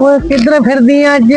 ਓਏ ਕਿੱਧਰ ਫਿਰਦੀ ਆਂ ਅੱਜ?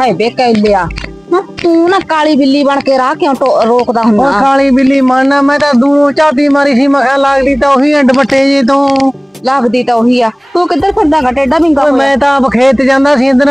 ਹਾਏ ਬੇ ਕਹਿਲਿਆ ਹਾਂ ਤੂੰ ਨਾ ਕਾਲੀ ਬਿੱਲੀ ਬਣ ਕੇ ਰਾਹ ਕਿਉਂ ਟੋ- ਰੋਕਦਾ ਉਹ ਹੁੰਦਾ ਕਾਲੀ ਬਿੱਲੀ ਮਾਨਾ ਮੈਂ ਤਾਂ ਦੂਰੋਂ ਝਾਤੀ ਮਾਰੀ ਸੀ ਮੈਂ ਕਿਹਾ ਲੱਗਦੀ ਤਾਂ ਉਹੀ ਐ ਦੁਪੱਟੇ ਜੀ ਤੋਂ। ਲੱਗਦੀ ਤਾਂ ਉਹੀ ਆ। ਤੂੰ ਕਿੱਧਰ ਫਿਰਦਾਗਾ ਟੇਡਾ ਵਿੰਗਾ ਓਏ ਮੈਂ ਤਾਂ ਆਪ ਖੇਤ ਜਾਂਦਾ ਸੀ ਇਧਰ।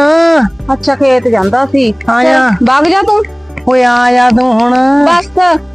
ਅੱਛਾ ਖੇਤ ਜਾਂਦਾ ਸੀ। ਆ ਜਾ ਵਗ ਜਾ ਤੂੰ। ਓਏ ਆ ਜਾ ਤੂੰ ਹੁਣ? ਬਸ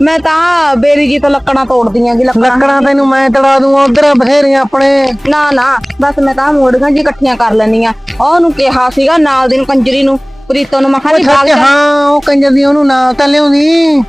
ਮੈਂ ਤਾਂ ਬੇਰੀ ਜੀ ਤੋਂ ਲੱਕੜਾਂ ਤੋੜਦੀਆਂ ਜੀ ਲੱਕੜਾਂ ਲੱਕੜਾਂ ਤੈਨੂੰ ਮੈਂ ਤੜਾ ਦੂੰ ਉਧਰ ਬਥੇਰੀਆਂ ਆਪਣੇ। ਨਾ ਨਾ ਬਸ ਮੈਂ ਤਾਂ ਮੋੜੀਆਂ ਜੀ ਇਕੱਠੀਆਂ ਕਰ ਲੈਣੀਆਂ ਉਹਨੂੰ ਕਿਹਾ ਸੀਗਾ ਨਾਲ ਦੀ ਨੂੰ ਕੰਜਰੀ ਨੂੰ ਪ੍ਰੀਤੋ ਨੂੰ ਮੈਂ ਕਿਹਾ ਓਏ ਜੀ ਵਗ ਸੱਚ ਜਾ। ਹਾਂ ਉਹ ਕੰਜਰ ਦੀ ਉਹਨੂੰ ਨਾਲ ਤਾਂ ਲਿਆਉਂਦੀ।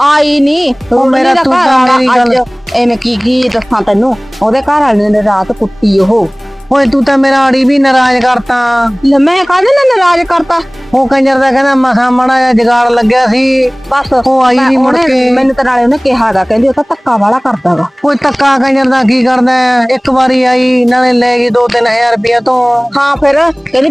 ਆਈ ਨਹੀਂ। ਉਹ ਮੇਰਾ ਤੂੰ ਤਾਂ ਮੇਰੀ ਗੱਲ- ਐਵੇਂ ਕੀ ਕੀ ਦੱਸਾਂ ਤੈਨੂੰ? ਉਹਦੇ ਘਰ ਵਾਲੇ ਨੇ ਰਾਤ ਕੁੱਟੀ ਉਹ। ਓਏ ਤੂੰ ਤਾਂ ਮੇਰਾ ਆੜੀ ਵੀ ਨਾਰਾਜ਼ ਕਰਤਾ। ਲੈ ਮੈਂ ਕਾਹਦੇ ਨਾਲ ਨਾਰਾਜ਼ ਕਰਤਾ? ਉਹ ਕੰਜਰ ਦਾ ਕਹਿੰਦਾ ਮਸਾ ਮਾੜਾ ਜਿਹਾ ਜਗਾੜ ਲੱਗਿਆ ਸੀ। ਬਸ ਉਹ ਆਈ ਨਹੀਂ ਮੁੜ ਕੇ। ਮੈਨੂੰ ਤਾਂ ਨਾਲੇ ਉਹਨੇ ਕਿਹਾਗਾ ਕਹਿੰਦੀ ਉਹ ਤਾਂ ਧੱਕਾ ਵਾਲਾ ਕਰਦਾਗਾ ਓਏ ਤੱਕਾ ਕੰਜਰ ਦਾ ਕੀ ਕਰਦਾ? ਇੱਕ ਵਾਰੀ ਆਈ ਨਾਲੇ ਲੈ ਗਈ 2-3000 ਰੁਪਇਆ ਤੋਂ। ਹਾਂ ਫਿਰ ਕਹਿੰਦੀ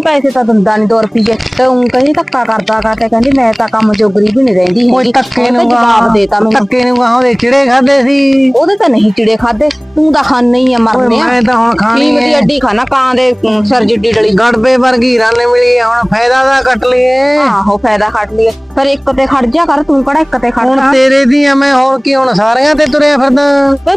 ਪੈਸੇ ਤਾਂ ਦਿੰਦਾ ਨਹੀਂ 2 ਰੁਪਏ ਤੇ ਉਹ ਕਹਿੰਦੀ ਧੱਕਾ ਕਰਦਾਗਾ ਤੇ ਕਹਿੰਦੀ ਮੈਂ ਤਾਂ ਕੰਮ ਜੋਗਰੀ ਵੀ ਨਹੀਂ ਰਹਿੰਦੀ ਤੱਕੇ ਉਹਨੇ ਨੂੰ ਜਵਾਬ ਦੇਤਾ ਮੈਨੂੰ। ਤੱਕੇ ਨੂੰ ਗਾਹ ਉਹਦੇ ਚਿੜੇ ਖਾਦੇ ਸੀ। ਉਹਦੇ ਤਾਂ ਨਹੀਂ ਚਿੜੇ ਖਾਦੇ ਤੂੰ ਤਾਂ ਖਾਣੇ ਹੀ ਆ ਮਰਨੇ ਆ। ਮੈਂ ਤਾਂ ਹੁਣ ਖਾਣੀ ਹੈ। ਅੱਡੀ ਖਾਣਾ ਕਾਂ ਦੇ ਅਮ, ਸਿਰ ਜਿੱਡੀ ਡਲੀ ਗੜਬੇ ਵਰਗੀ ਰਨ ਮਿਲੀ ਹੁਣ ਫਾਇਦਾ ਦਾ ਕੱਟ ਲਈਏ। ਆਹੋ ਫਾਇਦਾ ਕੱਢ ਲਈਏ। ਪਰ ਇੱਕ ਤੇ ਖੜ ਜਾ ਕਰ ਤੂੰ ਕਿਹੜਾ ਇੱਕ ਤੇ ਹੁਣ ਖੜਨਾ ਤੇਰੇ ਦੀ ਆ ਮੈਂ ਹੋਰ ਕੀ ਹੁਣ ਸਾਰਿਆਂ ਤੇ ਤੁਰਿਆ ਫਿਰਦਾ। ਵੇ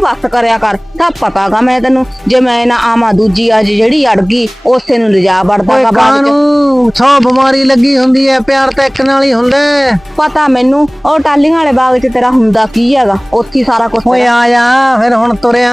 ਬਸ ਕਰਿਆ ਕਰ ਤਾਂ ਪਤਾਗਾ ਮੈਂ ਤੈਨੂੰ ਜੇ ਮੈਂ ਨਾ ਆਵਾਂ ਦੂਜੀ ਅੱਜ ਜਿਹੜੀ ਅੜ ਗਈ ਉਸੇ ਨੂੰ ਲਿਜਾ ਓਏ ਵੜਦਾਗਾ ਬਾਅਦ ਚ। ਕਾਨੂੰ ਸੌ ਬਿਮਾਰੀ ਲੱਗੀ ਹੁੰਦੀ ਹੈ ਪਿਆਰ ਤਾਂ ਇੱਕ ਨਾਲ ਹੀ ਹੁੰਦਾ ਹੈ। ਪਤਾ ਮੈਨੂੰ ਉਹ ਟਾਲੀਆਂ ਵਾਲੇ ਬਾਗ 'ਚ ਤੇਰਾ ਹੁੰਦਾ ਕੀ ਹੈਗਾ ਉੱਥੇ ਹੀ ਸਾਰਾ ਕੁਝ ਓਏ ਆ ਜਾ ਫਿਰ ਹੁਣ ਤੁਰਿਆ।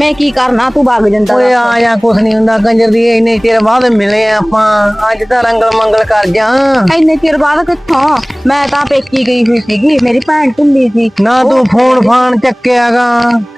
ਮੈਂ ਕੀ ਕਰਨਾ ਤੂੰ ਬਾਗ ਜਾਂਦਾ ਓਏ ਆ ਜਾ ਕੁਛ ਨਹੀਂ ਹੁੰਦਾ ਕੰਜਰ ਦੀ ਇੰਨੇ ਚਿਰ ਬਾਅਦ ਮਿਲੇ ਆਪਾਂ ਅੱਜ ਤਾਂ ਰੰਗਲ ਮੰਗਲ ਕਰ ਜਾ। ਇੰਨੇ ਚਿਰ ਬਾਅਦ ਕਿੱਥੋਂ? ਮੈਂ ਤਾਂ ਪੇਕੀ ਗਈ ਹੋਈ ਸੀਗੀ ਮੇਰੀ ਭੈਣ ਢਿੱਲੀ ਸੀ। ਨਾ ਤੂੰ ਫੋਨ ਫਾਨ ਚੱਕਿਆਗਾ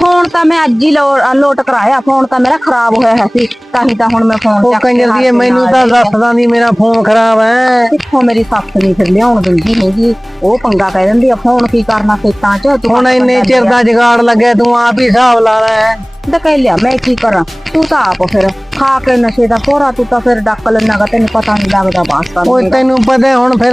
ਫੋਨ ਤਾਂ ਮੈਂ ਅੱਜ ਹੀ ਲੋ- ਲੋਟ ਕਰਾਇਆ ਫੋਨ ਤਾਂ ਮੇਰਾ ਖਰਾਬ ਹੋਇਆ ਹੋਇਆ ਸੀ ਤਾਂ ਹੀ ਤਾਂ ਹੁਣ ਮੈਂ ਫੋਨ ਉਹ ਚੱਕ ਕੇ ਕੰਜਰ ਦੀ ਹੱਥ ਮੈਨੂੰ ਨਾਲ ਤਾਂ ਲਿਆ। ਦੱਸਦਾ ਨਹੀਂ ਮੇਰਾ ਫੋਨ ਖਰਾਬ ਹੈ। ਕਿੱਥੋਂ ਮੇਰੀ ਸੱਸ ਨਹੀਂ ਫਿਰ ਲਿਆਉਣ ਦਿੰਦੀ ਹੈਗੀ ਉਹ ਪੰਗਾ ਕਹਿ ਦਿੰਦੀ ਆ ਫੋਨ ਕੀ ਕਰਨਾ ਖੇਤਾਂ 'ਚ? ਤੂੰ ਹੁਣ ਇੰਨੇ ਚਿਰ ਦਾ ਜਗਾੜ ਲੱਗਿਆ ਤੂੰ ਆਪ ਹੀ ਹਿਸਾਬ ਲਾ ਲੈ। ਤਾਂ ਕਹਿ ਲਿਆ ਮੈਂ ਕੀ ਕਰਾਂ? ਤੂੰ ਤਾਂ ਆਪ ਫਿਰ ਖਾ ਕੇ ਨਸ਼ੇ ਦਾ ਪੋਰਾ ਤੂੰ ਤਾਂ ਫਿਰ ਡੱਕ ਲੈਣਾਗਾ ਤੈਨੂੰ ਪਤਾ ਨਹੀਂ ਲੱਗਦਾ ਬਾਸ ਓਏ ਕਰ ਤੈਨੂੰ ਪਤਾ ਹੁਣ ਫਿਰ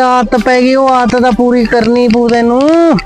ਆਦਤ ਪੈ ਗਈ ਉਹ ਆਦਤ ਤਾਂ ਪੂਰੀ ਕਰਨੀ ਪੂ ਤੈਨੂੰ।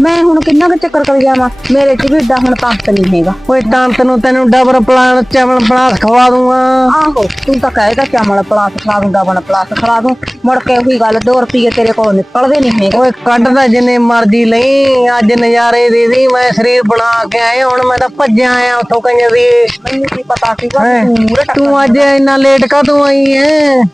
ਮੈਂ ਹੁਣ ਕਿੰਨਾ ਕੁ ਚੱਕਰ ਕਰ ਜਾਵਾਂ ਮੇਰੇ 'ਚ ਵੀ ਏਡਾ ਹੁਣ ਤਾਕਤ ਨਹੀਂ ਹੈਗਾ। ਓਏ ਤੰਤ ਨੂੰ ਤੈਨੂੰ ਡਬਰ ਪਲਾਨ ਚਵਲ ਪਲਾਸ ਖਵਾ ਦੂੰਗਾ। ਆਹੋ ਤੂੰ ਤਾਂ ਕਹੇਗਾ ਚਾਮਲ ਪਲਾਸ ਖਾ ਦੂੰਗਾ ਬਣ ਪਲਾਸ ਖਾ ਦੂੰ। ਮੁੜ ਕੇ ਉਹੀ ਗੱਲ 2 ਰੁਪਏ ਤੇਰੇ ਕੋਲ ਨਿਕਲਦੇ ਨਹੀਂ ਹੈਗੇ। ਓਏ ਕੱਢਦਾ ਜਿੰਨੇ ਮਰਜ਼ੀ ਲਈ ਅੱਜ ਨਜ਼ਾਰੇ ਦੇ ਦੀ ਮੈਂ ਸਰੀਰ ਬਣਾ ਕੇ ਆਇਆ ਹੁਣ ਮੈਂ ਤਾਂ ਭੱਜਿਆ ਆਇਆ ਉੱਥੋਂ ਕੰਜਰ ਦੀ। ਮੈਨੂੰ ਕੀ ਪਤਾ ਸੀਗਾ? ਤੂੰ ਤੂੰ ਅੱਜ ਇੰਨਾ ਲੇਟ ਕਦੋਂ ਆਈ ਐ?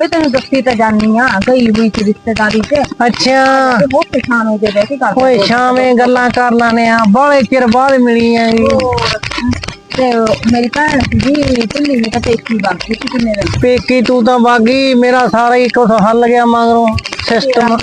ਵੀ ਤੈਨੂੰ ਦੱਸੀ ਤਾਂ ਜਾਨੀ ਆ ਗਈ ਹੋਈ ਸੀ ਰਿਸ਼ਤੇਦਾਰੀ 'ਚ। ਅੱਛਾ। ਤੇ ਬਹੁਤ ਪਛਾਣ ਹੋ ਜੇ ਬੈਠੀ ਕਰ ਓਏ ਸ਼ਾਮੇ ਗੱਲਾਂ ਕਰ ਲਾਨੇ ਆ ਬਾਲੇ ਚਿਰ ਬਾਅਦ ਮਿਲੀ ਤੇ ਮੇਰੀ ਭੈਣ ਨੇ ਤਾਂ ਪੇਕੀ ਬਾਕੀ ਸੀ ਕਿੰਨੇ ਦਿਨ। ਪੇਕੀ ਤੂੰ ਤਾਂ ਬਾਗੀ ਮੇਰਾ ਸਾਰਾ ਹੀ ਕੁਝ ਹੱਲ ਗਿਆ ਮਗਰੋਂ। ਸਿਸਟਮ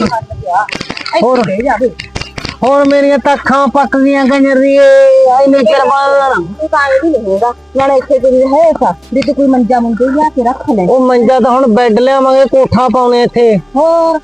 ਹੋਰ। ਦੇ ਜਾਵੇ ਹੋਰ ਮੇਰੀਆਂ ਤਾਂ ਅੱਖਾਂ ਪੱਕ ਗਈਆਂ ਕੰਜਰ ਦੀ ਇੰਨੇ ਚਿਰ ਬਾਅਦ। ਤੂੰ ਤਾਂ ਇਹ ਵੀ ਲਹੇਗਾ ਨਾਲੇ ਇੱਥੇ ਕੋਈ ਹੈ ਸਾ ਵੀ ਤੂੰ ਕੋਈ ਮੰਜਾ ਮੁੰਡੇ ਲਿਆ ਕੇ ਰੱਖ ਲੈ। ਉਹ ਮੰਜਾ ਤਾਂ ਹੁਣ ਬੈੱਡ ਲਿਆਵਾਂਗੇ ਕੋਠਾ ਪਾਉਣੇ ਇੱਥੇ। ਹੋਰ?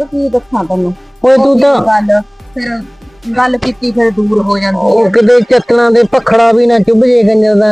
ਉਹ ਕੀ ਦੱਸਾਂ ਤੈਨੂੰ? ਓਏ ਤੂੰ ਤਾਂ ਗੱਲ? ਫਿਰ ਗੱਲ ਕੀਤੀ ਫਿਰ ਦੂਰ ਹੋ ਜਾਂਦੀ ਉਹ ਕਿਤੇ ਚੱਤਣਾ ਦੇ ਪਖੜਾ ਵੀ ਨਾ ਚੁੱਭ ਜੇ ਕੰਜਰ ਦਾ।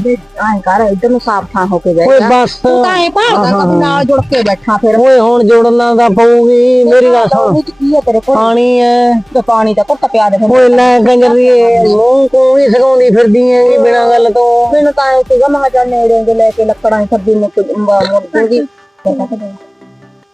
ਹੈ ਐਂ ਕਰ ਇੱਧਰ ਨੂੰ ਸਾਫ਼ ਥਾਂ ਹੋ ਕੇ ਬੈਠ ਓਏ ਜਾ। ਬਸ। ਤੂੰ ਤਾਂ ਐਂ ਭਾਲਦਾ ਕਦੇ ਨਾਲ ਜੁੜ ਕੇ ਬੈਠਾ ਫਿਰ। ਓਏ ਹੁਣ ਜੋੜਨਾ ਦਾ ਪਊਗੀ ਮੇਰੀ ਗੱਲ ਸੁਣ। ਉਹਦੇ ਚ ਕੀ ਹੈ ਤੇਰੇ ਕੋਲ? ਪਾਣੀ ਐ। ਤੇ ਪਾਣੀ ਦਾ ਘੁੱਟ ਪਿਆ ਦੇ ਫਿਰ ਓਏ ਲੈ ਕੰਜਰ ਦੀ ਮੂੰਹ ਕੋ ਵੀ ਸਕਾਉਂਦੀ ਫਿਰਦੀ ਐ ਬਿਨਾਂ ਗੱਲ ਤੋਂ। ਮੈਨੂੰ ਤਾਂ ਐ ਸੀਗਾ ਮੈਂ ਕਿਹਾ ਚੱਲ ਨੇੜੇ ਦੇ ਲੈ ਕੇ ਲੱਕੜਾਂ ਦੀ ਸਬਜ਼ੀ ਮੁੱਕ ਮੁੜ ਜੂਗੀ।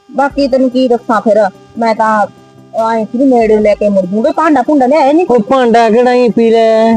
ਬਾਕੀ ਤੈਨੂੰ ਕੀ ਦੱਸਾਂ ਫਿਰ ਮੈਂ ਤਾਂ ਸੀ ਵੀ ਨੇੜੇ ਲੈ ਕੇ ਮੁੜ ਜੂਗੀ ਭਾਂਡਾ ਭੁੰਡਾ ਲਿਆਏ ਨਹੀਂ ਉਹ ਭਾਂਡਾ ਕਿਹੜਾ ਹੀ ਪੀ ਲੈ?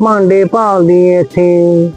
ਭਾਂਡੇ ਭਾਲਦੀ ਐ ਇੱਥੇ।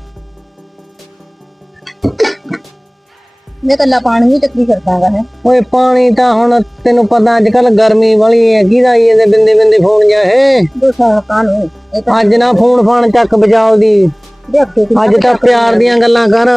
ਮੈਂ ਕੱਲਾ ਪਾਣੀ ਵੀ ਹੈ। ਓਏ ਪਾਣੀ ਤਾਂ ਹੁਣ ਤੈਨੂੰ ਪਤਾ ਅੱਜ ਕੱਲ ਗਰਮੀ ਵਾਲੀ ਹੈ ਕਿਹਦਾ ਹੀ ਇਹਦੇ ਬਿੰਦੇ ਬਿੰਦੇ ਫੋਨ ਜਾ ਹੈ ਦੂਸਰਾ ਕਾਨੂੰ ਇਹ ਤਾਂ ਅੱਜ ਨਾ ਫੋਨ ਫਾਨ ਚੱਕ ਬਜਾਓ ਦੀ ਅੱਗੇ ਅੱਜ ਤਾਂ ਪਿਆਰ ਦੀਆਂ ਗੱਲਾਂ ਕਰ।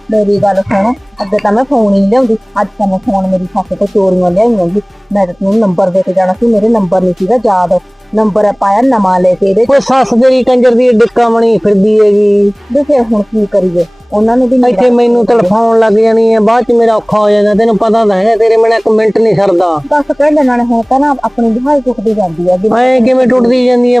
ਮੇਰੀ ਗੱਲ ਸੁਣ ਅੱਗੇ ਤਾਂ ਮੈਂ ਫੋਨ ਹੀ ਨੀ ਲਿਆਉਂਦੀ। ਅੱਜ ਤਾਂ ਮੈਂ ਫੋਨ ਮੇਰੀ ਸੱਸ ਤੋਂ ਚੋਰੀਆਂ ਲਿਆਈਆਂ ਜੀ ਮੈਂ ਤਾਂ ਤੈਨੂੰ ਨੰਬਰ ਦੇ ਕੇ ਜਾਣਾ ਸੀ ਮੇਰੇ ਨੰਬਰ ਨਹੀਂ ਸੀਗਾ ਯਾਦ। ਨੰਬਰ ਪਾਇਆ ਨਵਾਂ ਲੈ ਕੇ ਇਹਦੇ ਓਏ ਸੱਸ ਤੇਰੀ ਕੰਜਰ ਦੀ ਡਿੱਕਾ ਬਣੀ ਫਿਰਦੀ ਹੈਗੀ। ਦੇ ਫਿਰ ਹੁਣ ਕੀ ਕਰੀਏ? ਉਹਨਾਂ ਨੂੰ ਵੀ ਇੱਥੇ ਮੈਨੂੰ ਤੜਫਾਉਣ ਲੱਗ ਜਾਣੀ ਹੈ ਬਾਅਦ ਚ ਮੇਰਾ ਔਖਾ ਹੋ ਜਾਂਦਾ ਤੈਨੂੰ ਪਤਾ ਤਾਂ ਹੈ ਤੇਰੇ ਬਿਨਾਂ ਇੱਕ ਮਿੰਟ ਨਹੀਂ ਸਰਦਾ। ਦੱਸ ਕਹਿੰਦੇ ਨਾਲੇ ਹੁਣ ਤਾਂ ਨਾ ਆਪਣੀ ਦਿਹਾਈ ਚੁੱਕਦੀ ਜਾਂਦੀ ਹੈ ਵੀ ਐ ਕਿਵੇਂ ਟੁੱਟਦੀ ਜਾਂਦੀ ਹੈ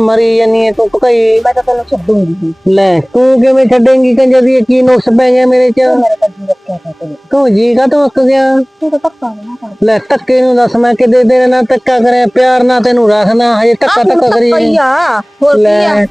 ਮਰੀ ਜਾਂਦੀ ਹੈ ਤੂੰ ਕਈ ਮੈਂ ਤਾਂ ਤੈਨੂੰ ਛੱਡੂੰਗੀ ਲੈ ਤੂੰ ਕਿਵੇਂ ਛੱਡੇਂਗੀ ਕੰਜਰ ਦੀ ਕੀ ਨੁਕਸ ਪੈ ਗਿਆ ਮੇਰੇ ਚ? ਮੇਰੇ ਤਾਂ ਜੀ ਰੱਖਿਆ ਤਾ। ਤੈਨੂੰ ਤੂੰ ਜੀ ਕਾ ਤੂੰ ਅੱਕ ਗਿਆ? ਤੂੰ ਤਾਂ ਪੱਕਾ ਨਾ ਕਰ। ਲੈ ਧੱਕੇ ਨੂੰ ਦੱਸ ਮੈਂ ਕਿਤੇ ਤੇਰੇ ਨਾਲ ਧੱਕਾ ਕਰਿਆ ਪਿਆਰ ਨਾਲ ਤੈਨੂੰ ਰੱਖਦਾ ਹਜੇ ਧੱਕਾ ਧੱਕਾ ਕਰੀ ਆ ਆ?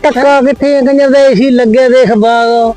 ਧੱਕਾ ਕਿੱਥੇ ਆ ਕੰਜਰ ਦਾ ਏਸੀ ਲੱਗਿਆ ਦੇਖ ਬਾਗ।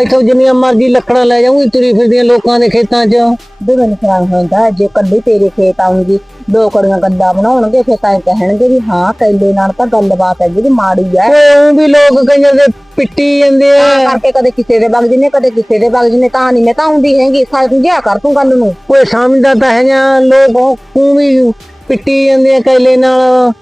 ਇੱਥੋਂ ਜਿੰਨੀਆਂ ਮਰਜ਼ੀ ਲੱਕੜਾਂ ਲੈ ਜਾਊਂਗੀ ਤੁਰੀ ਫਿਰਦੀਆਂ ਲੋਕਾਂ ਦੇ ਖੇਤਾਂ 'ਚ। ਦੇ ਮੈਨੂੰ ਸੁਣਾ ਹੁੰਦਾ ਜੇ ਕੱਲੀ ਤੇਰੇ ਖੇਤ ਆਉਂਗੀ ਦੋ ਕੜੀਆਂ ਗੱਲਾਂ ਬਣਾਉਣਗੇ ਫਿਰ ਤਾਂ ਇਹ ਕਹਿਣਗੇ ਵੀ ਹਾਂ ਕੈਲੇ ਨਾਲ ਤਾਂ ਗੱਲਬਾਤ ਹੈ ਜਿਹੜੀ ਮਾੜੀ ਹੈ। ਊਂ ਵੀ ਲੋਕ ਕੰਜਰ ਦੇ ਪਿੱਟੀ ਜਾਂਦੇ ਆ। ਤਾਂ ਕਰਕੇ ਕਦੇ ਕਿਸੇ ਦੇ ਵਗ ਜਿਨੇ ਕਦੇ ਕਿਸੇ ਦੇ ਵਗ ਜਿਨੇ ਤਾਂ ਨਹੀਂ ਮੈਂ ਤਾਂ ਆਉਂਦੀ ਹੈਗੀ ਸਮਝਿਆ ਕਰ ਤੂੰ ਗੱਲ ਨੂੰ। ਕੋਈ ਸਮਝਦਾ ਤਾਂ ਹੈਗਾ ਲੋਕ ਉਹ ਵੀ ਪਿੱਟੀ ਜਾਂਦੇ ਆ ਕੈਲੇ ਨਾਲ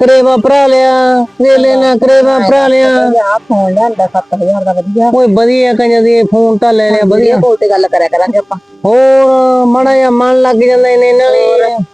ਕਰੇਵਾ ਭਰਾ ਲਿਆ ਵੇਲੇ ਨਾਲ ਕਰੇਵਾ ਭਰਾ ਲਿਆ। ਆ ਫੋਨ ਲਿਆਂਦਾ 7000 ਦਾ ਵਧੀਆ। ਓਏ ਵਧੀਆ ਦੀ ਫੋਨ ਤਾਂ ਲੈ ਲਿਆ ਵਧੀਆ। ਵੀਡੀਓ ਕਾਲ ਤੇ ਗੱਲ ਕਰਿਆ ਕਰਾਂਗੇ ਆਪਾਂ। ਹੋਰ ਮਾੜਾ ਜਿਹਾ ਮਨ ਲੱਗ ਜਾਂਦਾ ਇਹਨੇ ਨਾਲ।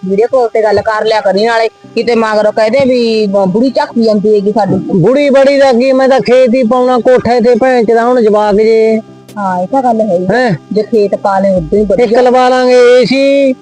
ਵੀਡੀਓ ਕਾਲ ਤੇ ਗੱਲ ਕਰ ਲਿਆ ਕਰੀ ਨਾਲੇ। ਕਿਤੇ ਮਗਰੋਂ ਕਹਦੇ ਵੀ ਬੁੜੀ ਚੱਕੀ ਜਾਂਦੀ ਹੈਗੀ ਸਾਡੀ। ਬੁੜੀ ਬੜੀ ਦਾ ਕੀ ਮੈਂ ਤਾਂ ਖੇਤ ਹੀ ਪਾਉਣਾ ਕੋਠੇ ਤੇ ਭੈਣ ਚ ਦਾ ਹੁਣ ਜਵਾਕ ਜੇ। ਹਾਂ ਇਹ ਤਾਂ ਗੱਲ ਹੈ? ਜੇ ਖੇਤ ਪਾ ਲੈ ਉਦੋਂ ਹੀ ਇੱਕ ਲਵਾ ਲਾਂਗੇ ਏਸੀ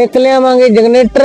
ਇੱਕ ਲਿਆਵਾਂਗੇ ਜਨਰੇਟਰ।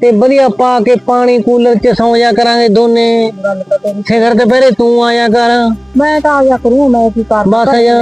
ਤੇ ਵਧੀਆ ਪਾ ਕੇ ਪਾਣੀ ਕੂਲਰ ਚ ਸੌਂ ਜਾ ਕਰਾਂਗੇ ਦੋਨੇ। ਸਿਖਰ ਤੇ ਪਹਿਲੇ ਤੂੰ ਆਇਆ ਕਰ। ਮੈਂ ਤਾਂ ਆਇਆ ਕਰੂੰ ਮੈਂ ਕੀ ਕਰ ਬਸ ਜਾ।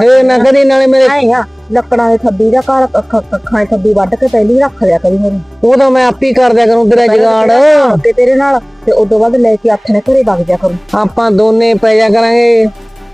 ਫੇਰ ਨਾ ਕਰੀ ਨਾਲੇ ਮੇਰੇ ਲੱਕੜਾਂ ਦੇ ਥੱਬੀ ਦਾ ਘਰ ਅੱਖਾਂ ਦੀ ਥੱਬੀ ਵੱਢ ਕੇ ਪਹਿਲੀ ਰੱਖ ਲਿਆ ਕਰੀ ਮੇਰੀ। ਉਹ ਤਾਂ ਮੈਂ ਆਪੀ ਕਰ ਦਿਆ ਕਰੂੰ ਤੇਰਾ ਜਗਾੜ। ਤੇ ਤੇਰੇ ਨਾਲ ਤੇ ਉਦੋਂ ਬਾਅਦ ਲੈ ਕੇ ਨੇ ਘਰੇ ਵਗ ਜਾ ਕਰੂੰ। ਆਪਾਂ ਦੋਨੇ ਪੈ ਜਾ ਕਰਾਂਗੇ।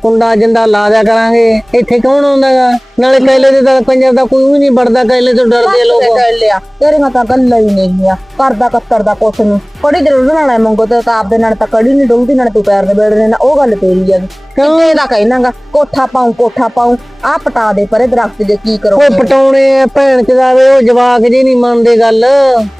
ਕੁੰਡਾ ਜਿੰਦਾ ਲਾ ਦਿਆ ਕਰਾਂਗੇ। ਇੱਥੇ ਕੌਣ ਆਉਂਦਾਗਾ? ਨਾਲੇ ਕੈਲੇ ਦੇ ਤਾਂ ਕੰਜਰ ਦਾ ਕੋਈ ਵੀ ਨਹੀਂ ਵੜਦਾ ਕੈਲੇ ਤੋਂ ਡਰਦੇ ਲੋਕ। ਲਿਆ। ਤੇਰੇ ਨਾਲ ਤਾਂ ਗੱਲਾਂ ਹੀ ਨਹੀਂ ਆ ਕਰਦਾ ਕੱਤਰ ਦਾ ਕੁਛ ਨਹੀਂ। ਕੜੀ ਦੇ ਨਾਲ ਮੰਗੋ ਤੇ ਤਾਂ ਆਪਦੇ ਨਾਲ ਤਾਂ ਕੜੀ ਨਹੀਂ ਡੁੱਲਦੀ ਨਾਲ ਤੂੰ ਪੈਰ ਦੇ ਬੇੜਨੇ ਨਾਲ ਉਹ ਗੱਲ ਤੇਰੀ ਆ ਕਿੰਨੇ ਦਾ ਕਹਿਣਾਗਾ ਕੋਠਾ ਪਾਉਂ ਕੋਠਾ ਪਾਉਂ। ਆ ਪਟਾ ਦੇ ਪਰੇ ਦਰਖਤ ਦੇ ਕੀ ਕਰੋ। ਉਹ ਪਟਾਉਣੇ ਆ ਭੈਣ ਚ ਦਾਵੇ ਉਹ ਜਵਾਕ ਜੀ ਨਹੀਂ ਮੰਨਦੇ ਗੱਲ।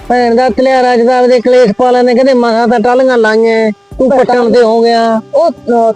ਭੈਣ ਦਾ ਤਲਿਆਰਾ ਚ ਦਾਵੇ ਦੇ ਕਲੇਸ਼ ਪਾ ਲੈਂਦੇ ਕਹਿੰਦੇ ਮਸਾਂ ਤਾਂ ਟਾਲੀਆਂ ਲਾਈਆਂ। ਤੂੰ ਪਟਣ ਤੇ ਹੋ ਗਿਆ। ਉਹ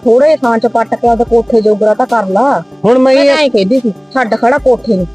ਥੋੜੇ ਥਾਂ ਚ ਪੱਟ ਕੇ ਉਹਦੇ ਕੋਠੇ ਜੋਗਰਾ ਤਾਂ ਕਰ ਲਾ। ਹੁਣ ਮੈਂ ਐਂ ਕਹਿੰਦੀ ਸੀ ਛੱਡ ਖੜਾ ਕੋਠੇ ਨੂੰ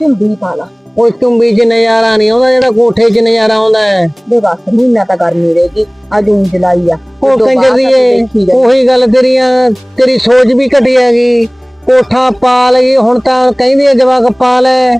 ਝੁੰਡੀ ਪਾ ਲਾ। ਉਹ ਚੁੰਬੀ ਚ ਨਜ਼ਾਰਾ ਨਹੀਂ ਆਉਂਦਾ ਜਿਹੜਾ ਕੋਠੇ ਚ ਨਜ਼ਾਰਾ ਆਉਂਦਾ ਹੈ। ਦੇ ਬਸ ਮਹੀਨਾ ਤਾਂ ਗਰਮੀ ਰਹੇਗੀ ਅੱਜ ਜੂਨ ਜੁਲਾਈ ਆ ਉਹ ਕੰਜਰ ਦੀ। ਉਹੀ ਗੱਲ ਤੇਰੀਆਂ ਤੇਰੀ ਸੋਚ ਵੀ ਘਟੀ ਹੈਗੀ। ਕੋਠਾ ਪਾ ਲਈ ਹੁਣ ਤਾਂ ਕਹਿੰਦੀ ਆ ਜਵਾਕ ਪਾ ਲੈ।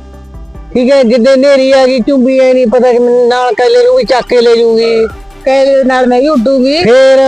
ਠੀਕ ਹੈ ਜਿੱਦੇ ਨੇਰੀ ਆ ਗਈ ਚੁੰਬੀ ਐ ਨਹੀਂ ਪਤਾ ਕਿ ਨਾਲ ਕੈਲੇ ਨੂੰ ਵੀ ਚੱਕ ਕੇ ਲੈ ਜੂਗੀ। ਕਹਿ ਨਾਲ ਮੈਂ ਵੀ ਉੱਡੂਗੀ। ਫੇਰ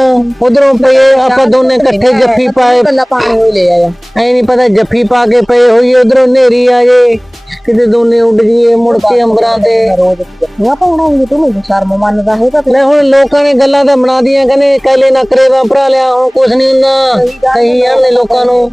ਉਧਰੋਂ ਪਏ ਆਪਾਂ ਦੋਨੇ ਇਕੱਠੇ ਜੱਫੀ ਪਾਏ। ਕੱਲਾ ਪਾਣੀ ਹੋਈ ਲੈ ਆਇਆ। ਐ ਨਹੀਂ ਪਤਾ ਜੱਫੀ ਪਾ ਕੇ ਪਏ ਹੋਈਏ ਉਧਰੋਂ ਨੇਰੀ ਆ ਜੇ। ਕਿਤੇ ਦੋਨੇ ਉੱਡ ਜੀਏ ਮੁੜ ਕੇ ਅੰਬਰਾਂ ਤੇ। ਜੱਫੀਆਂ ਪਾਉਣਾ ਵੀ ਤੂੰ ਮੈਨੂੰ ਸ਼ਰਮ ਮੰਨਦਾ ਹੈਗਾ ਲੈ ਹੁਣ ਲੋਕਾਂ ਨੇ ਗੱਲਾਂ ਤਾਂ ਬਣਾ ਦੀਆਂ ਕਹਿੰਦੇ ਕੈਲੇ ਨਾ ਕਰੇਵਾ ਭਰਾ ਲਿਆ ਹੁਣ ਕੁਛ ਨਹੀਂ ਹੁੰਦਾ। ਕਹੀ ਜਾਂਦੇ ਲੋਕਾਂ ਨੂੰ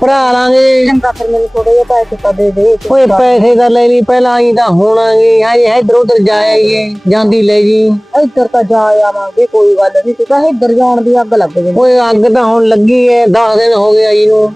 ਭਰਾ ਲਾਂਗੇ। ਚੰਗਾ ਫਿਰ ਮੈਨੂੰ ਥੋੜੇ ਜਿਹਾ ਪੈਸੇ ਤਾਂ ਦੇ ਦੇ। ਓਏ ਪੈਸੇ ਦਾ ਲੈ ਲਈ ਪਹਿਲਾਂ ਆਈ ਤਾਂ ਹੋਣਾਗੇ। ਹਾਂ ਇਧਰ ਉਧਰ ਜਾਏਗੇ ਜਾਂਦੀ ਲੈ ਜੀ। ਇੱਧਰ ਤਾਂ ਜਾ ਆਵਾਂਗੇ ਕੋਈ ਗੱਲ ਨਹੀਂ ਤੂੰ ਤਾਂ ਇੱਧਰ ਜਾਣ ਦੀ ਅੱਗ ਲੱਗ ਗਈ ਓਏ ਅੱਗ ਤਾਂ ਹੁਣ ਲੱਗੀ ਐ 10 ਦਿਨ ਹੋ ਗਏ ਆਈ ਨੂੰ।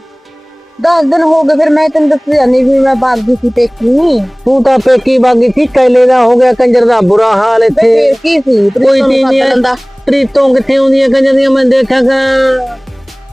10 ਦਿਨ ਹੋ ਗਏ ਫਿਰ ਮੈਂ ਤੈਨੂੰ ਦੱਸਿਆ ਨਹੀਂ ਵੀ ਮੈਂ ਬਾਗੀ ਸੀ ਟੇਕੀ ਤੂੰ ਤਾਂ ਪੇਕੀ ਬਾਗੀ ਸੀ ਕੈਲੇ ਦਾ ਹੋ ਗਿਆ ਕੰਜਰ ਦਾ ਬੁਰਾ ਹਾਲ ਇੱਥੇ। ਫੇਰ ਕੀ ਸੀ? ਕੋਈ ਨਹੀਂ ਲੰਦਾ। ਪ੍ਰੀਤੋਂ ਕਿੱਥੇ ਆਉਂਦੀਆਂ ਕੰਜਰ ਦੀਆਂ ਮੈਂ ਦੇਖਾਂਗਾ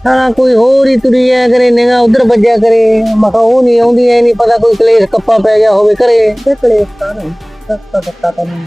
ਸਾਰਾ ਕੋਈ ਹੋਰ ਹੀ ਤੁਰੀ ਐ ਕਰੇ ਨਿਗਾ ਉਧਰ ਵੱਜਿਆ ਕਰੇ। ਮੈਂ ਕਿਹਾ ਉਹ ਨਹੀਂ ਆਉਂਦੀ ਐ ਨਹੀਂ ਪਤਾ ਕੋਈ ਕਲੇਸ਼ ਕੱਪਾ ਪੈ ਗਿਆ ਹੋਵੇ ਤੇ ਕਲੇਸ਼ ਕਰ ਦੱਸਤਾ ਦੱਸਤਾ ਤੈਨੂੰ।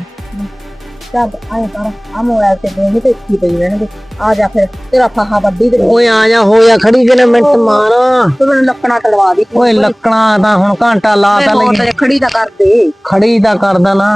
ਚੱਲ ਆਏ ਕਰ ਆ ਮੋਬਾਈਲ ਤੇ ਦੋਨੇ ਤੇ ਇੱਥੇ ਪਈ ਰਹਿਣਗੇ। ਆ ਜਾ ਫਿਰ ਤੇਰਾ ਫਾਹਾ ਵੱਡੀ ਤੇ ਓਏ ਆ ਜਾ ਹੋ ਜਾ ਖੜੀ ਕਿਨੇ ਮਿੰਟ ਮਾਰ। ਤੂੰ ਮੈਨੂੰ ਲੱਕਣਾ ਤਲਵਾ ਦੀ। ਓਏ ਲੱਕਣਾ ਤਾਂ ਹੁਣ ਘੰਟਾ ਲਾ ਤਾਂ ਲਈ ਤੇ ਖੜੀ ਤਾਂ ਕਰ ਦੇ। ਖੜੀ ਤਾਂ ਕਰਦਾ ਨਾ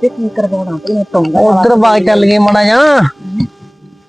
ਤੇ ਕੀ ਕਰਵਾਉਣਾ ਤੂੰ ਟੋਂਗਾ ਉਧਰ ਬਾਗ ਚੱਲ ਗਏ ਮੜਾ ਜਾ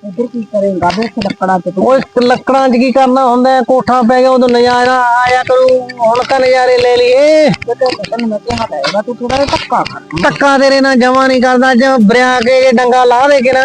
ਇੱਧਰ ਕੀ ਕਰੇਗਾ? ਬੇ ਲੱਕੜਾ ਤੇ ਤੂੰ। ਓਏ ਲੱਕੜਾਂ 'ਚ ਕੀ ਕਰਨਾ ਹੁੰਦਾ ਹੈ? ਕੋਠਾ ਪੈ ਗਿਆ ਉਦੋਂ ਨਜ਼ਾਰਾ ਆਇਆ ਕਰੂ। ਹੁਣ ਤਾਂ ਨਜ਼ਾਰੇ ਲੈ ਲਈਏ। ਤੈਨੂੰ ਮੈਂ ਕਿਹਾ ਤਾਂ ਹੈਗਾ ਤੂੰ ਥੋੜਾ ਜਿਹਾ ਧੱਕਾ ਕਰ। ਧੱਕਾ ਤੇਰੇ ਨਾਲ ਜਮਾ ਨਹੀਂ ਕਰਦਾ ਅੱਜ ਬਰਿਆ ਕੇ ਜੇ ਡੰਗਾ ਲਾ ਦੇ ਕੇ ਨਾ।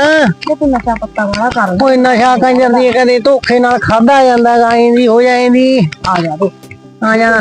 ਜੇ ਤੂੰ ਨਸ਼ਾ ਪੱਤਾ ਵਾਲਾ ਕਰ। ਓਏ ਨਸ਼ਾ ਕੰਜਰ ਦੀ ਕਦੇ ਧੋਖੇ ਨਾਲ ਖਾਦਾ ਜਾਂਦਾ ਗਾਈ ਦੀ ਹੋ ਜਾਏਂਦੀ ਆ ਜਾ ਆ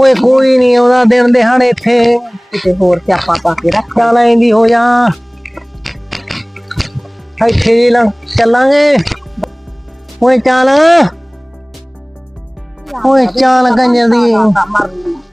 ਓਏ ਕੋਈ ਨਹੀਂ ਆਉਂਦਾ ਦਿਨ ਦਿਹਾੜ ਇੱਥੇ। ਕਿਤੇ ਹੋਰ ਸਿਆਪਾ ਪਾ ਕੇ ਰੱਖ। ਆਏਂਦੀ ਹੋ ਜਾ। ਇੱਥੇ ਜੀ ਲਾ, ਚੱਲਾਂਗੇ। ਓਏ ਚੱਲ। ਓਏ ਚੱਲ ਕੰਜਰ ਦੀ।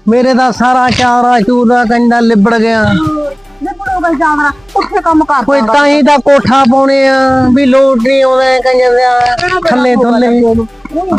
ਮੇਰੇ ਦਾ ਸਾਰਾ ਚਾਰਾ ਚੂਰਾ ਕੰਜਾ ਲਿਬੜ ਗਿਆ। ਨੇ ਬੜੋਗਾ ਉੱਥੇ ਕੰਮ ਕਰ ਓਏ ਤਾਂ ਹੀ ਤਾਂ ਕੋਠਾ ਪਾਉਣੇ ਆ, ਵੀ ਲੋਟ ਨਹੀਂ ਆਉਂਦਾ ਕੰਜਰ ਦਾ। ਥੱਲੇ ਥੱਲੇ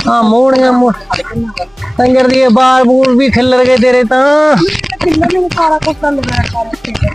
ਹਾਂ ਮੋੜੀਆਂ ਕੰਜਰ ਦੀ ਬਾਲ ਬੂਲ ਵੀ ਖਿੱਲਰ ਗਏ ਤੇਰੇ ਤਾਂ।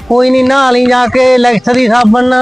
ਕੋਈ ਨਹੀਂ ਨਹਾ ਲਈ ਜਾ ਕੇ ਲੈਕਸ ਦੀ ਸਾਬਣ।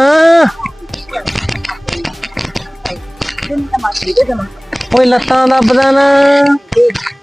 ਤਾਂ ਓਏ ਲੱਤਾਂ ਦੱਬਦਾ ਨਾ।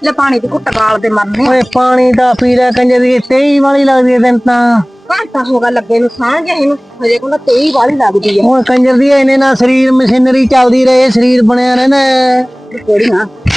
ਲੈ ਪਾਣੀ ਦੀ ਘੁੱਟ ਗਾਲ ਦੇ ਮਰਨੇ ਓਏ ਪਾਣੀ ਦਾ ਪੀ ਲੈ ਕੰਜਰ ਦੀ ਤੇਈ ਵਾਲੀ ਲੱਗਦੀ ਹੈ ਤੈਨੂੰ ਤਾਂ। ਘੰਟਾ ਹੋਗਾ ਲੱਗੇ ਨੂੰ ਸਾਂ ਗਿਆ ਇਹਨੂੰ। ਹਜੇ ਕੋਲ ਤੇਈ ਵਾਲੀ ਲੱਗਦੀ ਆ। ਓਏ ਕੰਜਰ ਦੀ ਇਹਨੇ ਨਾਲ ਸਰੀਰ ਮਸ਼ੀਨਰੀ ਚੱਲਦੀ ਰਹੇ ਸਰੀਰ ਬਣਿਆ ਤੂੰ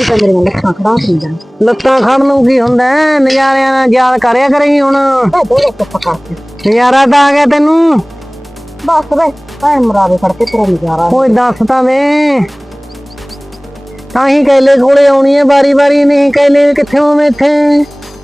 ਤਾਂ ਨਾਲ ਖੜਾ ਨਹੀਂ ਜਾਣਾ ਲੱਤਾਂ ਖੜਨ ਨੂੰ ਕੀ ਹੁੰਦਾ? ਨਜ਼ਾਰਿਆਂ ਨਾਲ ਯਾਦ ਕਰਿਆ ਕਰੇਗੀ ਹੁਣ। ਨਜ਼ਾਰਾ ਤਾਂ ਆ ਗਿਆ ਤੈਨੂੰ। ਬਸ ਵੇ ਭਾਵੇਂ ਮਰਾਵੇ ਫੜ ਕੇ ਤੇਰਾ ਨਜ਼ਾਰਾ ਓਏ ਦੱਸ ਤਾਂ ਦੇ ਆਹੀਂ ਕੈਲੇ ਕੋਲੇ ਆਉਣੀ ਹੈ ਵਾਰੀ ਨਹੀਂ ਕੈਲੇ ਕਿੱਥੇ ਹੋਵੇਂ ਇੱਥੇ?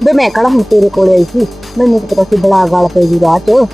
ਵੇ ਮੈਂ ਕਿਹੜਾ ਹੁਣ ਤੇਰੇ ਕੋਲੇ ਆਈ ਸੀ? ਮੈਨੂੰ ਤਾਂ ਪਤਾ ਸੀ ਬਲਾ ਗਾਲ ਪਈ ਦੀ ਰਾਹ ਚ।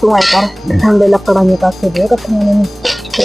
ਤੂੰ ਐ ਕਰ ਠੰਡੇ ਲੱਕੜਾਂ ਦੇ ਕਾਸੇ ਦੇ ਇਕੱਠੀਆਂ ਨੇ।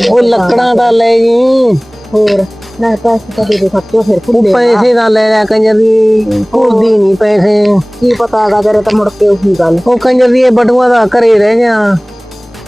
ਉਹ ਲੱਕੜਾਂ ਦਾ ਲੈ ਜੀ। ਹੋਰ ਨਾ ਪੈਸੇ ਤਾਂ ਦੇ ਦੇ ਖਰਚੋ ਫਿਰ ਫੁੱਲੇ ਪੈਸੇ ਦਾ ਲੈ ਲੈ ਕੰਜਰ ਦੀ ਭੁੱਲਦੀ ਨਹੀਂ ਪੈਸੇ। ਕੀ ਪਤਾ ਹੈਗਾ ਤੇਰੇ ਤਾਂ ਮੁੜ ਕੇ ਉਹੀ ਗੱਲ। ਉਹ ਕੰਜਰ ਦੀ ਇਹ ਬਟੂਆ ਦਾ ਘਰੇ ਰਹਿ ਜਾ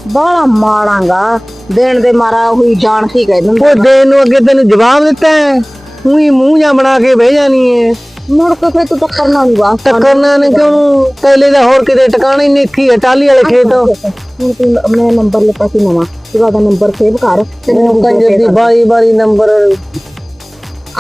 ਬਾਲਾ ਮਾੜਾਂਗਾ ਦੇਣ ਦੇ ਮਾਰਾ ਉਹੀ ਜਾਣ ਕੀ ਕਹਿ ਦਿੰਦਾ ਉਹ ਦੇਣ ਨੂੰ ਅੱਗੇ ਤੈਨੂੰ ਜਵਾਬ ਦਿੱਤਾ ਹੈ। ਉਹੀ ਮੂੰਹ ਜਾਂ ਬਣਾ ਕੇ ਬਹਿ ਜਾਣੀ ਹੈ। ਮੁੜ ਕੇ ਫਿਰ ਤੂੰ ਟੱਕਰਨਾ ਨਹੀਂ ਵਾਸ ਟੱਕਰਨਾ ਨੇ ਕਿਉਂ? ਕੈਲੇ ਦਾ ਹੋਰ ਕਿਤੇ ਟਿਕਾਣਾ ਹੀ ਨਹੀਂ ਇੱਥੇ ਟਾਲੀ ਵਾਲੇ ਖੇਤ। ਹੁਣ ਤੂੰ ਮੈਂ ਨੰਬਰ ਲਿਖਾ ਸੀ ਨਵਾਂ। ਤੂੰ ਆਦਾ ਨੰਬਰ ਸੇਵ ਕਰ ਤੇ ਮੈਨੂੰ ਉਹ ਕੰਜਰ ਦੀ ਬਾਰੀ ਬਾਰੀ ਨੰਬਰ।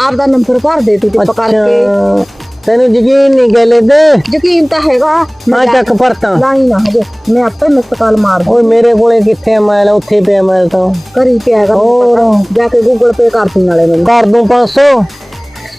ਆਪਦਾ ਨੰਬਰ ਭਰ ਦੇ ਤੂੰ ਚੁੱਪ ਕਰਕੇ। ਤੈਨੂੰ ਯਕੀਨ ਨਹੀਂ ਗੈਲੇ ਤੇ ਯਕੀਨ ਤਾਂ ਹੈਗਾ। ਮੈਂ ਚੱਕ ਪਰਤਾ ਲਾਈ ਨਾ ਹਜੇ। ਮੈਂ ਆਪੇ ਮਿਸ ਕਾਲ ਮਾਰ ਓਏ ਮੇਰੇ ਕੋਲੇ ਕਿੱਥੇ ਮੈਲ ਉੱਥੇ ਪਿਆ ਮੈਲ ਤਾਂ। ਕਰੀ ਪਿਆ ਹੈਗਾ। ਪਤਾ। ਜਾ ਕੇ ਗੂਗਲ ਪੇ ਕਰ ਦੂੰ ਨਾਲੇ ਮੈਨੂੰ। ਕਰ ਦੂੰ 500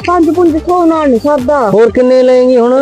ਪੰਜ ਪੁੰਜ ਸੌ ਨਾਲ ਨਹੀਂ ਸਰਦਾ। ਹੋਰ ਕਿੰਨੇ ਲਏਗੀ ਹੁਣ?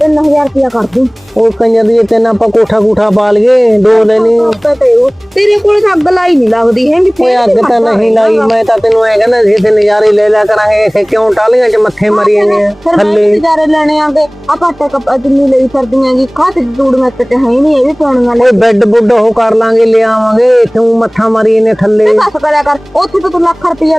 3000 ਰੁਪਇਆ ਕਰ ਦੂੰ। ਉਹ ਕੰਜਰ ਦੀ ਤੈਨੂੰ ਆਪਾਂ ਕੋਠਾ ਕੂਠਾ ਪਾ ਲਈਏ ਦੋ ਲੈਣੀ ਤੇ ਉਹ ਤੇਰੇ ਕੋਲ ਤਾਂ ਅੱਗ ਲਾਈ ਨਹੀਂ ਲੱਗਦੀ ਹੈਗੀ ਓਏ ਅੱਗ ਤਾਂ ਨਹੀਂ ਲਾਈ ਮੈਂ ਤਾਂ ਤੈਨੂੰ ਐ ਕਹਿੰਦਾ ਸੀ ਇੱਥੇ ਨਜ਼ਾਰੇ ਲੈ ਲਿਆ ਕਰਾਂਗੇ ਇੱਥੇ ਕਿਉਂ ਟਾਲੀਆਂ 'ਚ ਮੱਥੇ ਮਾਰੀ ਜਾਂਦੇ ਆ? ਫਿਰ ਮੈਂ ਵੀ ਨਜ਼ਾਰੇ ਲੈਣੇ ਆਂਗੇ ਆਪਾਂ ਟੇ ਕੱਪ ਜਿੰਨੀ ਲਈ ਸਰਦੀਆਂ ਜੀ ਖਾਤ ਜੂੜ ਮੈਂ ਤੇ ਹੈ ਹੀ ਨਹੀਂ ਇਹ ਵੀ ਪਾਉਣੀਆਂ ਲੈ ਓਏ ਬੈੱਡ ਬੁੱਡ ਉਹ ਕਰ ਲਾਂਗੇ ਲੈ ਆਵਾਂਗੇ ਤੂੰ ਮੱਥਾ ਮਾਰੀ ਇਹਨੇ ਥੱਲੇ। ਬਸ ਕਰਿਆ ਕਰ ਉੱਥੇ ਤਾਂ ਤੂੰ ਲੱਖ ਰੁਪਇਆ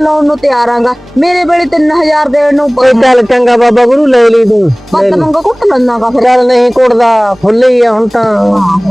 ਲਾਉਣ ਨੂੰ ਤਿਆਰ ਆਂਗਾ। ਮੇਰੇ ਵੇਲੇ 3000 ਦੇਣ ਨੂੰ ਓਏ ਚੱਲ ਚੰਗਾ ਬਾਬਾ ਗੁਰੂ ਲੈ ਲਈ ਤੂੰ ਬਸ ਮੰਗੋ ਕੁੱਟ ਲੈਣਾਗਾ ਫਿਰ। ਚੱਲ ਨਹੀਂ ਕੁੱਟਦਾ। ਫੁੱਲੇ ਹੀ ਆ ਹੁਣ ਤਾਂ।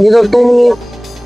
ਜਦੋਂ ਤੂੰ ਨੀ-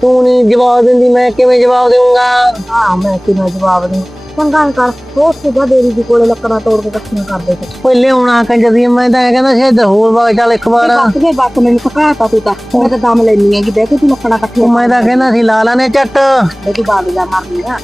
ਤੂੰ ਨਹੀਂ ਜਵਾਬ ਦਿੰਦੀ ਮੈਂ ਕਿਵੇਂ ਜਵਾਬ ਦੇਵਾਂਗਾ ਹਾਂ ਮੈਂ ਕਿਵੇਂ ਜਵਾਬ ਦੇ ਚੰਗਾ ਕਰ ਹੋਰ ਸੁਦਾ ਦੇਵੀ ਜੀ ਕੋਲੇ ਲੱਕੜਾਂ ਤੋੜ ਕੇ ਇਕੱਠੀਆਂ ਕਰਦੇ ਤੇ। ਓਏ ਲਿਆਉਣਾ ਕੰਜਦੀ ਮੈਂ ਤਾਂ ਕਹਿੰਦਾ ਸੀ ਇੱਧਰ ਹੋਰ ਬਾਗ ਚੱਲ ਇੱਕ ਵਾਰ। ਬਸ ਦੇ ਬਸ ਮੈਨੂੰ ਪਕਾਤਾ ਤੂੰ ਤਾਂ। ਮੈਂ ਤਾਂ ਦਮ ਲੈਣੀ ਹੈਗੀ ਬਹਿ ਕੇ ਤੂੰ ਲੱਕੜਾਂ ਇਕੱਠੀਆਂ ਮੈਂ ਤਾਂ ਕਹਿੰਦਾ ਸੀ ਲਾ ਲਾਨੇ ਝੱਟ। ਦੇ ਤੂੰ ਬਾਗ ਜਾ ਮਾਰਨੀ ਆ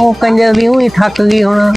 ਉਹ ਕੰਜਰ ਦੀ ਉਹੀ ਥੱਕ ਗਈ ਹੁਣ।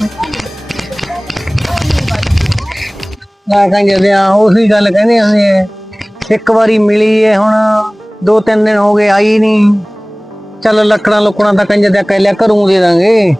ਨਾ ਕੰਜਰ ਦੇ ਆ ਉਹੀ ਗੱਲ ਕਹਿੰਦੇ ਹੁੰਦੇ ਆ। ਇੱਕ ਵਾਰੀ ਮਿਲੀ ਏ ਹੁਣ, ਦੋ ਤਿੰਨ ਦਿਨ ਹੋ ਗਏ ਆਈ ਨਹੀਂ ਚੱਲ ਲੱਕੜਾਂ ਲੁਕੜਾਂ ਦਾ ਕੰਜਰ ਦਾ ਕਹਿ ਲਿਆ, ਘਰੋਂ ਦੇ ਦਾਂਗੇ।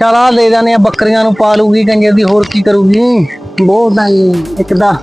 ਚੱਲ ਆ ਦੇ ਦਾਨੇ ਆ, ਬੱਕਰੀਆਂ ਨੂੰ ਪਾਲੂਗੀ ਕੰਜਰ ਦੀ ਹੋਰ ਕੀ ਕਰੂਗੀ? ਬਹੁਤ ਤਾਂ ਇੱਕ ਦਾ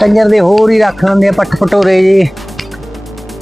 ਕੰਜਰ ਦੇ ਹੋਰ ਹੀ ਰੱਖ ਲੈਂਦੇ ਆ ਪੱਠ ਪਟੋਰੇ ਜੀ।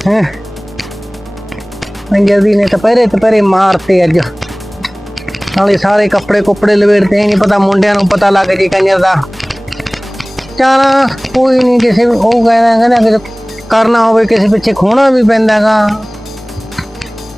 ਹੈ? ਕੰਜਰ ਦੀ ਨੇ ਦੁਪਹਿਰੇ ਦੁਪਹਿਰੇ ਮਾਰਤੇ ਅੱਜ। ਨਾਲੇ ਸਾਰੇ ਕੱਪੜੇ ਕੁੱਪੜੇ ਲਵੇੜਦੇ ਨਹੀਂ ਪਤਾ ਮੁੰਡਿਆਂ ਨੂੰ ਪਤਾ ਲੱਗ ਜੇ ਕੰਜਰ ਦਾ। ਚੱਲ ਕੋਈ ਨਹੀਂ ਕਿਸੇ ਨੂੰ ਉਹ ਕਹਿੰਦਾ ਕਹਿੰਦਾ ਕਿ ਕਰਨਾ ਹੋਵੇ ਕਿਸੇ ਪਿੱਛੇ ਖੋਣਾ ਵੀ ਪੈਂਦਾਗਾ।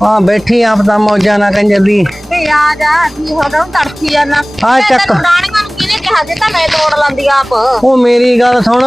ਆ ਬੈਠੀ ਆਪ ਦਾ ਮੌਜਾਂ ਨਾ ਕੰਜਰ ਦੀ ਤੇ ਆ ਜਾ ਕੀ ਹੋ ਗਿਆ ਤੜਕੀ ਜਾਣਾ ਆ ਚੱਕ। ਰਾਣੀਆਂ ਨੂੰ ਕਿਹਨੇ ਕਿਹਾ ਜੇ ਤਾਂ ਮੈਂ ਤੋੜ ਲਾਂਦੀ ਆਪ। ਉਹ ਮੇਰੀ ਗੱਲ ਸੁਣ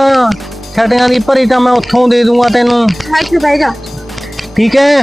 ਛਟੀਆਂ ਦੀ ਭਰੀ ਤਾਂ ਮੈਂ ਉੱਥੋਂ ਦੇ ਦੂੰਗਾ ਤੈਨੂੰ। ਇੱਥੇ ਬਹਿ ਜਾ। ਠੀਕ ਹੈ?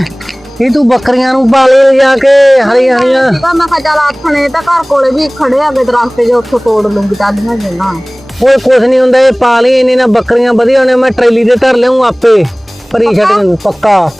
ਇਹ ਤੂੰ ਬੱਕਰੀਆਂ ਨੂੰ ਪਾਲੇ ਜਾ ਕੇ ਹਰੀਆਂ ਹਰੀਆਂ ਮੈਂ ਚੱਲ ਆਥਣੇ ਤਾਂ ਘਰ ਕੋਲੇ ਵੀ ਖੜੇ ਆਗੇ ਦਰਖਤ ਜੇ ਉੱਥੋਂ ਤੋੜ ਲੂੰਗੀ ਟਾਲੀਆਂ ਜਿੰਨਾ। ਓਏ ਕੁਛ ਨਹੀਂ ਹੁੰਦਾ ਇਹ ਪਾ ਲਈ ਇਹਨੇ ਨਾ ਬੱਕਰੀਆਂ ਵਧੀਆ ਨੇ ਮੈਂ ਟਰੇਲੀ ਤੇ ਧਰ ਲਿਆਉਂ ਆਪੇ। ਭਰੀ ਛਟੀਆਂ ਨੂੰ ਪੱਕਾ।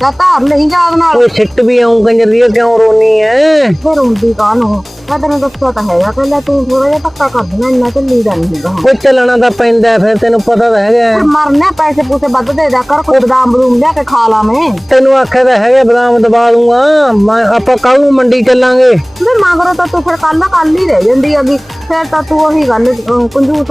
ਜਾਂ ਧਾਰ ਨਹੀਂ ਜਾਗ ਨਾਲ। ਓਏ ਛਿੱਟ ਵੀ ਆਉਂ ਕੰਜਰ ਦੀ ਕਿਉਂ ਰੋਨੀ ਐ? ਫਿਰ ਹੁੰਦੀ ਕਾਹਨੂੰ? ਮੈਂ ਤੈਨੂੰ ਦੱਸਿਆ ਤਾਂ ਹੈਗਾ ਪਹਿਲਾਂ ਤੂੰ ਥੋੜਾ ਜਿਹਾ ਧੱਕਾ ਕਰ ਦੇਣਾ ਇੰਨਾ ਝੱਲੀ ਦਾ ਨਹੀਂ ਹੈਗਾ। ਓਏ ਚੱਲਣਾ ਤਾਂ ਪੈਂਦਾ ਹੈ, ਫਿਰ ਤੈਨੂੰ ਪਤਾ ਤਾਂ ਹੈਗਾ ਮਰਨਾ ਪੈਸੇ ਪੂਸੇ ਵੱਧ ਦੇ ਦਿਆ ਕਰ ਕੋਈ ਬਦਾਮ ਬਦੂਮ ਲਿਆ ਕੇ ਖਾ ਲਾਵੇਂ ਤੈਨੂੰ ਆਖਿਆ ਤਾਂ ਹੈਗਾ ਬਦਾਮ ਦਬਾ ਦੂੰਗਾ। ਮੈਂ ਆਪਾਂ ਕੱਲ ਨੂੰ ਮੰਡੀ ਚੱਲਾਂਗੇ। ਵੀ ਮਗਰੋਂ ਤਾਂ ਤੂੰ ਫਿਰ ਕੱਲ ਕੱਲ ਹੀ ਰਹਿ ਜਾਂਦੀ ਹੈਗੀ। ਫਿਰ ਤਾਂ ਤੂੰ ਉਹੀ ਗੱਲ ਅਹ, ਕੰਜੂਸ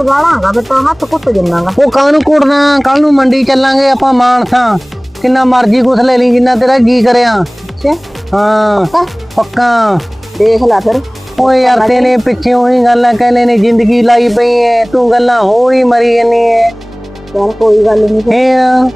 ਗਾਲਾਂਗਾ ਫਿਰ ਤਾਂ ਹੱਥ ਕੁੱਟ ਜਿੰਨਾਗਾ। ਉਹ ਕੱਲ ਨੂੰ ਕੁੜਨਾ ਕੱਲ ਨੂੰ ਮੰਡੀ ਚੱਲਾਂਗੇ ਆਪਾਂ ਮਾਨਸਾ। ਕਿੰਨਾ ਮਰਜ਼ੀ ਕੁਛ ਲੈ ਲਈ ਜਿੰਨਾ ਤੇਰਾ ਜੀ ਕਰਿਆ। ਅੱਛਾ। ਹਾਂ? ਪੱਕਾ। ਦੇਖ ਲੈ ਫਿਰ। ਓਏ ਯਾਰ ਤੇਨੇ ਪਿੱਛੇ ਉਹੀ ਗੱਲਾਂ ਕਹਿੰਦੇ ਨੇ ਜ਼ਿੰਦਗੀ ਲਾਈ ਪਈ ਐ ਤੂੰ ਗੱਲਾਂ ਹੋਰ ਹੀ ਮਰੀ ਜਾਂਦੀ ਐ। ਚੱਲ ਕੋਈ ਗੱਲ ਨਹੀਂ ਫੇਰ?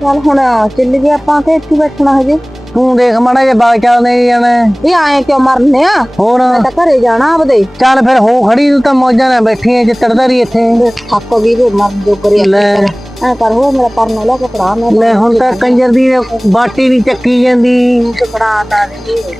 ਚੱਲ ਹੁਣ ਚੱਲ ਗਏ ਆਪਾਂ ਤੇ ਇੱਥੇ ਬੈਠਣਾ ਹਜੇ। ਤੂੰ ਦੇਖ ਮਾੜਾ ਜਿਹਾ ਬਾਗ ਚੱਲਦੇ ਜਾਣਾ। ਇਹ ਆਏ ਕਿਉਂ ਮਰਨੇ ਆ ਹੋਰ? ਮੈਂ ਤਾਂ ਘਰੇ ਜਾਣਾ ਆਪਦੇ। ਚੱਲ ਫਿਰ ਹੋ ਖੜੀ ਤੂੰ ਤਾਂ ਮੌਜਾਂ ਨਾਲ ਬੈਠੀ ਐ ਚਿੱਤੜਦਾਰੀ ਇੱਥੇ। ਥੱਕ ਗਈ ਤੇ ਮਰ ਜੋ ਕਰੇ ਲੈ। ਐ ਕਰ ਹੋ ਮੇਰਾ ਪਰਨਾ ਲੈ ਕੇ ਫੜਾ ਮੈਂ ਲੈ ਹੁਣ ਤਾਂ ਕੰਜਰ ਦੀ ਬਾਟੀ ਨਹੀਂ ਚੱਕੀ ਜਾਂਦੀ। ਫੜਾ ਤਾ ਦੇ।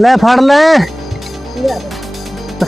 ਲੈ ਫੜ ਲੈ।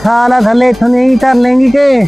ਸਾਲਾ ਥੱਲੇ ਇਥੋਂ ਨਹੀਂ ਕਰ ਲੈਂਗੀ ਕਿ।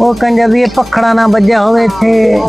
ਉਹ ਕੰਜਰ ਦੀ ਪਖੜਾ ਨਾ ਵੱਜਿਆ ਹੋਵੇ ਇੱਥੇ।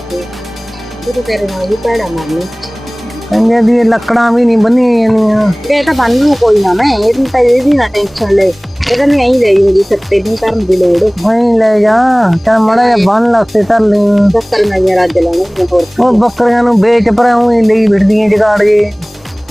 ਤੂੰ ਤੇਰੇ ਨਾਲ ਵੀ ਪੈੜਾ ਮਾਰਨੀ ਕੰਜਰ ਦੀ ਲੱਕੜਾਂ ਵੀ ਨਹੀਂ ਬੰਨੀਆਂ ਜਾਂਦੀਆਂ। ਇਹ ਤਾਂ ਬੰਨ ਨੂੰ ਕੋਈ ਨਾ ਮੈਂ ਇਹਦੀ ਤਾਂ ਇਹਦੀ ਨਾ ਟੈਨਸ਼ਨ ਲੈ। ਇਹਦਾ ਨਹੀਂ ਐਂ ਲਈ ਹੁੰਦੀ ਸੱਤੇ ਦੀ ਕਰਨ ਦੀ ਲੋੜ। ਵਹੀਂ ਲੈ ਜਾ ਚੱਲ ਮਾੜਾ ਜਿਹਾ ਬੰਨ ਲਾਸੇ ਧਰ ਲਈ। ਦੱਸਲ ਮੈਂ ਯਾਰ ਅੱਜ ਲਾਉਂ ਹੋਰ ਉਹ ਬੱਕਰੀਆਂ ਨੂੰ ਵੇਚ ਪਰ ਉਹੀ ਲਈ ਫਿਰਦੀਆਂ ਜਗਾੜ ਜੇ।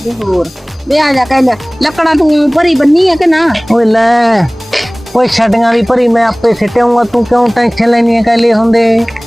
ਵੀ ਹੋਰ ਵੀ ਆ ਜਾ ਕਹਿ ਲੈ ਲੱਕੜਾਂ ਤੂੰ ਭਰੀ ਬੰਨੀ ਆ ਕਿ ਨਾ? ਓਏ ਲੈ ਓਏ ਛੱਡੀਆਂ ਦੀ ਭਰੀ ਮੈਂ ਆਪੇ ਸਿੱਟਾਂਗਾ ਤੂੰ ਕਿਉਂ ਟੈਨਸ਼ਨ ਲੈਣੀ ਹੈ ਕੱਲੇ ਹੁੰਦੇ?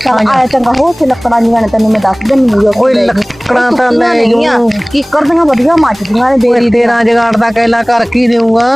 ਆਇਆ ਚੰਗਾ ਹੋ ਤੇ ਲੱਕੜਾਂ ਜੀਆਂ ਨੇ ਤੈਨੂੰ ਮੈਂ ਦੱਸ ਦਿੰਨੀ ਆ ਓਏ ਲੱਕੜਾਂ ਤਾਂ ਲੈ ਜੂ। ਕੀ ਕਰਦੀਆਂ ਵਧੀਆ ਮੱਚਦੀਆਂ ਨੇ ਤੇਰਾ ਜਗਾੜ ਦਾ ਕੈਲਾ ਕਰ ਕੀ ਦੇਊਗਾ?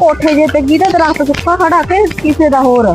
ਕੋਠੇ ਜੇ ਤੇ ਕਿਹਦਾ ਦਰਖਤ ਸੁੱਕਾ ਖੜਾ ਕੇ ਕਿਸੇ ਦਾ ਹੋਰ?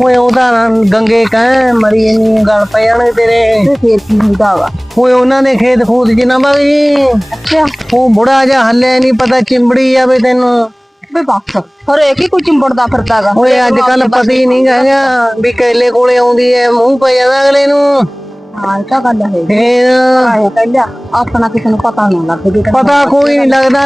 ਓਏ ਉਹਦਾ ਨਾਂ ਗੰਗੇ ਕਹਿ ਮਰੀ ਇੰਨੀ ਗਲ ਪੈ ਤੇਰੇ। ਤੇ ਫੇਰ ਕੀ ਹੁੰਦਾ ਵਾ? ਓਏ ਉਹਨਾਂ ਦੇ ਖੇਤ ਖੂਤ ਚ ਨਾ ਬਗੀ ਅੱਛਾ। ਉਹ ਬੁੜਾ ਜਿਹਾ ਹੱਲੇ ਨਹੀਂ ਪਤਾ ਚਿੰਬੜੀ ਜਾਵੇ ਤੈਨੂੰ। ਵੇ ਬਸ ਹਰੇਕ ਹੀ ਕੋਈ ਚਿੰਬੜਦਾ ਫਿਰਦਾਗਾ ਓਏ ਅੱਜ ਕੱਲ ਪਤਾ ਹੀ ਨਹੀਂ ਹੈਗਾ ਵੀ ਕੈਲੇ ਕੋਲੇ ਆਉਂਦੀ ਐ ਮੂੰਹ ਪੈ ਜਾਂਦਾ ਅਗਲੇ ਨੂੰ। ਹਾਂ ਇਹ ਤਾਂ ਗੱਲ ਹੈ ਫੇਰ? ਆਇਆ ਕਹਿੰਦਾ ਆਪਣਾ ਕਿਸੇ ਨੂੰ ਪਤਾ ਨਾ ਲੱਗ ਜੇ ਪਤਾ ਕੋਈ ਨਹੀਂ ਲੱਗਦਾ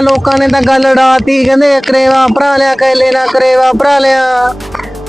ਲੋਕਾਂ ਨੇ ਤਾਂ ਗੱਲ ਉਡਾਤੀ ਕਹਿੰਦੇ ਕਰੇਵਾ ਭਰਾ ਲਿਆ ਕੈਲੇ ਨਾ ਕਰੇਵਾ ਭਰਾ ਲਿਆ।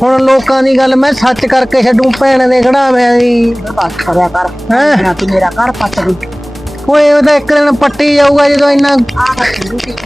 ਹੁਣ ਲੋਕਾਂ ਦੀ ਗੱਲ ਮੈਂ ਸੱਚ ਕਰਕੇ ਛੱਡੂ ਭੈਣ ਦੇ ਖੜਾਵਿਆਂ ਦੀ। ਬਸ ਕਰਿਆ ਕਰ। ਹੈਂ? ਨਾ ਤੂੰ ਮੇਰਾ ਘਰ ਪੱਟ ਦੀ। ਓਏ ਉਹਦਾ ਇੱਕ ਦਿਨ ਪੱਟੀ ਜਾਊਗਾ ਜਦੋਂ ਇੰਨਾ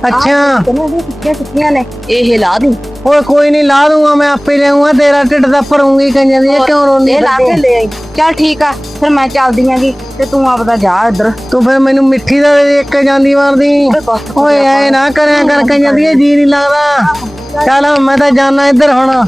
ਅੱਛਾ। ਸੁੱਕੀਆਂ ਸੁੱਕੀਆਂ ਨੇ? ਇਹ ਲਾ ਦੂੰ। ਓਏ ਕੋਈ ਨਹੀਂ ਲਾ ਦੂੰਗਾ ਮੈਂ ਆਪੇ ਲਿਆਉਂਗਾ ਤੇਰਾ ਢਿੱਡ ਦਾ ਭਰੂੰਗੀ ਕੰਜਾਂ ਦੀ ਕਿਉਂ ਰੋਂਦੀ ਇਹ ਲਾ ਕੇ? ਲੈ ਆਈ। ਚੱਲ ਠੀਕ ਆ ਫਿਰ ਮੈਂ ਚੱਲਦੀ ਆਂਗੀ ਤੇ ਤੂੰ ਆਪਦਾ ਜਾ ਇੱਧਰ। ਤੂੰ ਫਿਰ ਮੈਨੂੰ ਮਿੱਠੀ ਦਾ ਦੇ ਇੱਕ ਜਾਂਦੀ ਮਾਰਦੀ। ਓਏ ਐ ਨਾ ਕਰਿਆ ਕਰ ਕੰਜਾਂ ਦੀ ਜੀ। ਨਹੀਂ ਲੱਗਦਾ ਚੱਲ ਮੈਂ ਤਾਂ ਜਾਣਾ ਇੱਧਰ ਹੁਣ।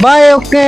Bye okay.